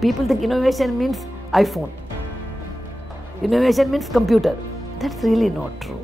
People think innovation means iPhone. Innovation means computer. That's really not true.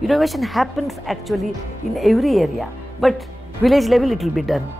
Innovation happens actually in every area, but village level it will be done.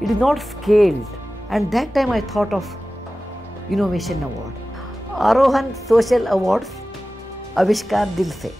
It is not scaled. And that time I thought of Innovation Award. Aarohan Social Awards, Avishkar Dil Se.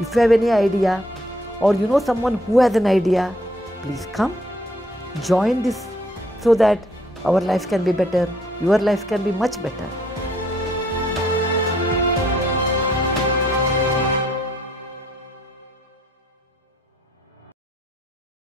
If you have any idea or you know someone who has an idea, please come, join this so that our life can be better, your life can be much better.